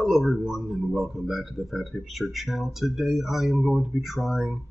Hello everyone and welcome back to the Fat Hipster channel. Today I am going to be trying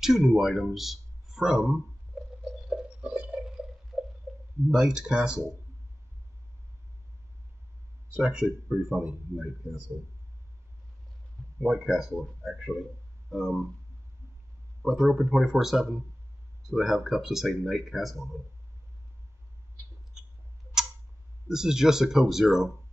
two new items from Night Castle. It's actually pretty funny, Night Castle. White Castle, actually. Um, but they're open 24-7, so they have cups that say Night Castle on them. This is just a Coke Zero.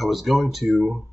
I was going to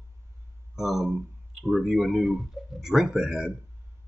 um, review a new drink they had,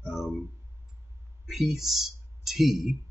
um, Peace Tea,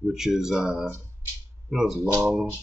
which is uh, you know those long,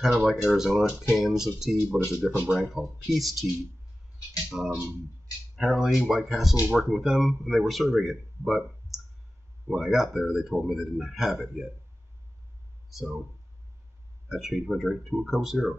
kind of like Arizona cans of tea, but it's a different brand called Peace Tea. Um, apparently, White Castle was working with them, and they were serving it. But when I got there, they told me they didn't have it yet. So I changed my drink to a Coke Zero.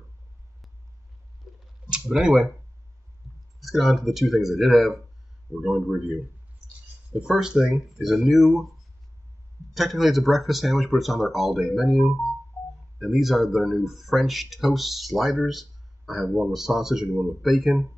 But anyway, let's get on to the two things I did have we're going to review. The first thing is a new, technically it's a breakfast sandwich, but it's on their all day menu. And these are their new French toast sliders. I have one with sausage and one with bacon,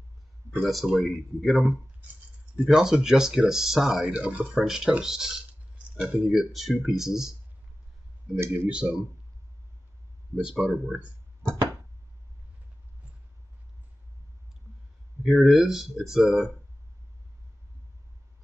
so that's the way you can get them. You can also just get a side of the French toast. I think you get two pieces, and they give you some Miss Butterworth. Here it is. It's a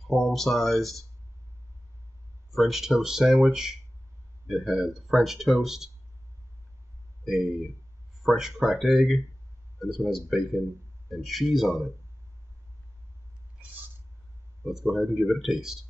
palm-sized French toast sandwich. It has French toast, a fresh cracked egg, and this one has bacon and cheese on it. Let's go ahead and give it a taste.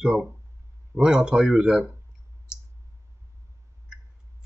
So, one thing I'll tell you is that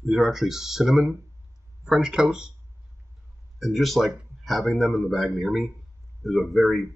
these are actually cinnamon French toast, and just like having them in the bag near me, there's a very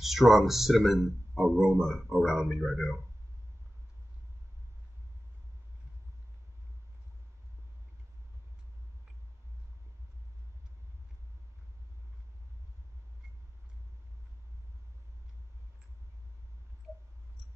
strong cinnamon aroma around me right now.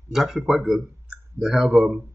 It's actually quite good. They have um,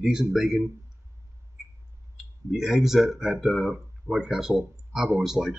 decent bacon. The eggs at, at uh, White Castle, I've always liked.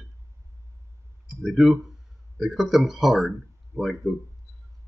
They do, they cook them hard, like the,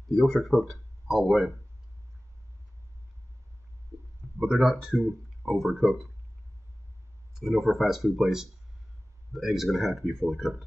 the yolks are cooked all the way. But they're not too overcooked. I know for a fast food place, the eggs are going to have to be fully cooked.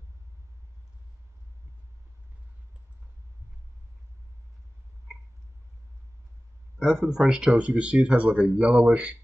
As for the French toast, you can see it has like a yellowish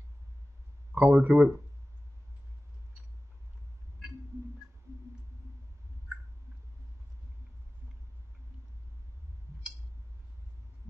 color to it.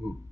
Mm.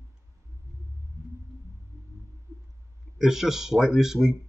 It's just slightly sweet.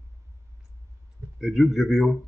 They do give you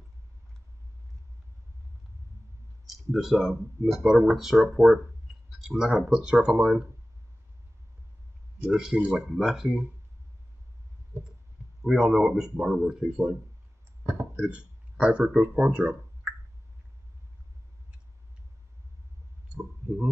this uh, Miss Butterworth syrup for it. I'm not to put syrup on mine. This seems like messy. We all know what Miss Butterworth tastes like. It's high fructose corn syrup. Mm-hmm.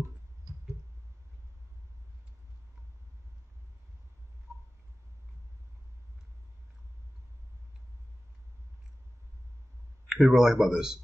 Here's what I like about this.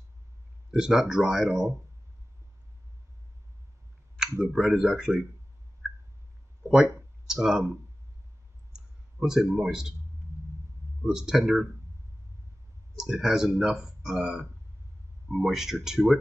It's not dry at all. The bread is actually quite um, I wouldn't say moist. It was tender. It has enough uh, moisture to it.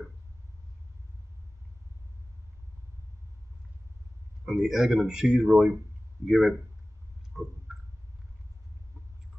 And the egg and the cheese really give it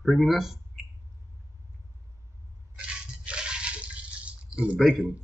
creaminess. And the bacon,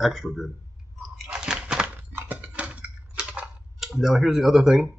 extra good. Now here's the other thing.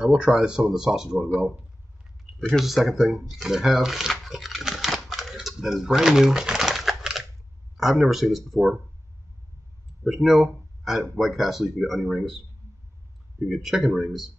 I will try some of the sausage one as well. But here's the second thing that I have that is brand new. I've never seen this before. But you know, at White Castle you can get onion rings. You can get chicken rings.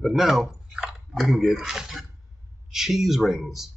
But now you can get cheese rings.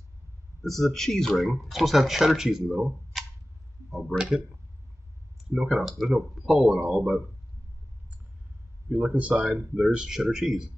This is a cheese ring. It's supposed to have cheddar cheese in the middle. I'll break it. no kind of there's no pull at all, but you look inside, there's cheddar cheese.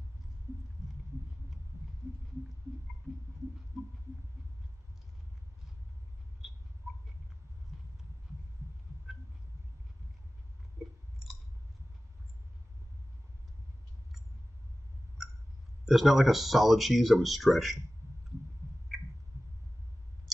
It's not like a solid cheese that would stretch.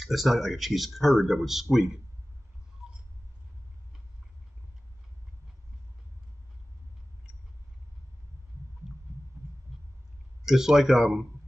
It's not like a cheese curd that would squeak. It's like um,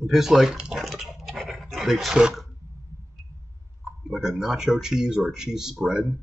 it tastes like they took like a nacho cheese or a cheese spread.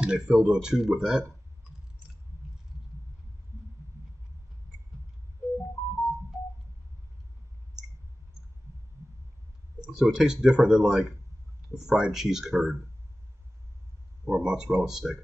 And they filled a tube with that. So it tastes different than like a fried cheese curd or a mozzarella stick.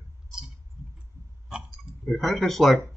It kind of tastes like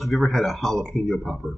Have you ever had a jalapeno popper?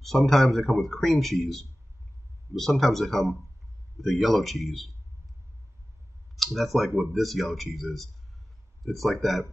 Sometimes they come with cream cheese, but sometimes they come with a yellow cheese. That's like what this yellow cheese is. It's like that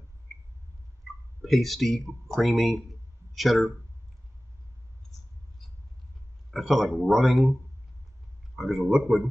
pasty, creamy cheddar. I felt like running. There's a liquid,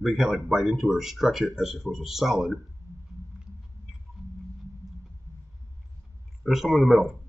but you can't like bite into it or stretch it as if it was a solid. There's somewhere in the middle.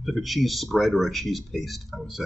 It's like a cheese spread or a cheese paste, I would say.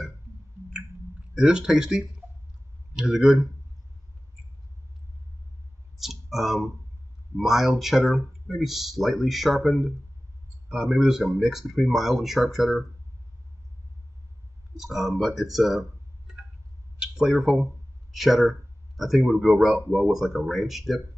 It is tasty. It has a good um, mild cheddar, maybe slightly sharpened. Uh, maybe there's like a mix between mild and sharp cheddar. Um, but it's a flavorful cheddar. I think it would go well with like a ranch dip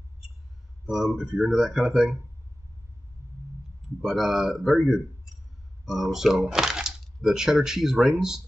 um, if you're into that kind of thing. But uh, very good. Um, so the cheddar cheese rings,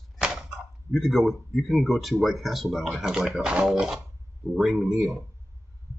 you could go with you can go to White Castle now and have like an all ring meal.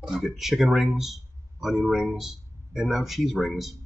You get chicken rings, onion rings, and now cheese rings,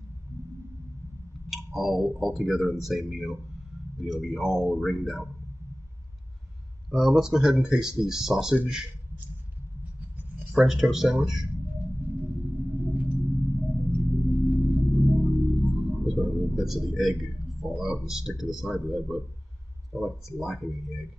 all all together in the same meal. You'll be all ringed out. Uh, let's go ahead and taste the sausage French toast sandwich. There's little bits of the egg fall out and stick to the side of that, but I like it's lacking any egg.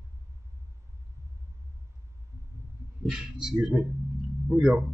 Excuse me. Here we go.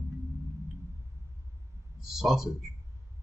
Sausage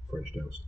French toast.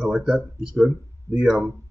I like that. It's good. The um,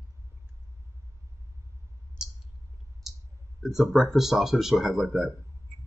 it's a breakfast sausage, so it has like that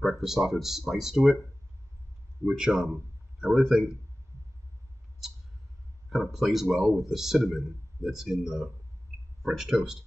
breakfast sausage spice to it, which um, I really think kind of plays well with the cinnamon that's in the French toast.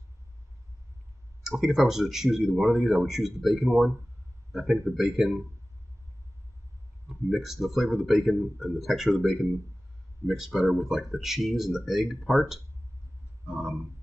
I think if I was to choose either one of these, I would choose the bacon one. I think the bacon mix the flavor of the bacon and the texture of the bacon mixed better with like the cheese and the egg part. Um,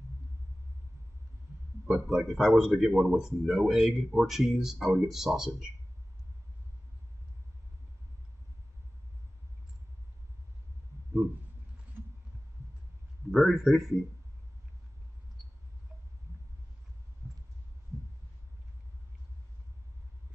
but like if I was to get one with no egg or cheese, I would get sausage. Mm. Very tasty.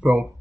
So,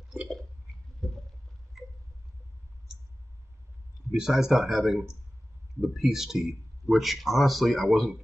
besides not having the peace tea, which honestly I wasn't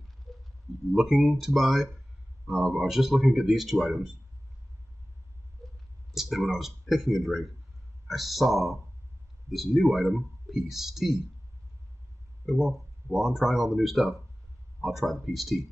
looking to buy. Um, I was just looking at these two items. And when I was picking a drink, I saw this new item, peace tea. And well, while I'm trying all the new stuff, I'll try the peace tea.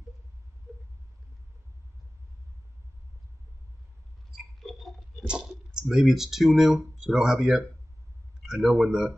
Maybe it's too new, so don't have it yet. I know when the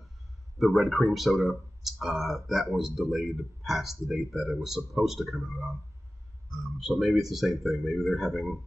the red cream soda uh, that was delayed past the date that it was supposed to come out on. Um, so maybe it's the same thing. Maybe they're having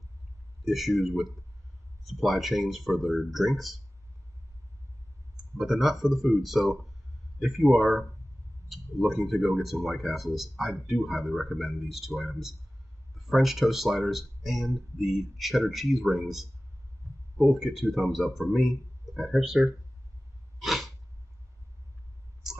issues with supply chains for their drinks, but they're not for the food. So if you are looking to go get some White Castles, I do highly recommend these two items. The French toast sliders, and the cheddar cheese rings both get two thumbs up from me, Fat Hipster.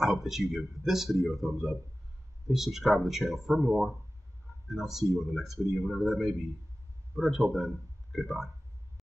I hope that you give this video a thumbs up. Please subscribe to the channel for more, and I'll see you on the next video, whenever that may be. But until then, goodbye.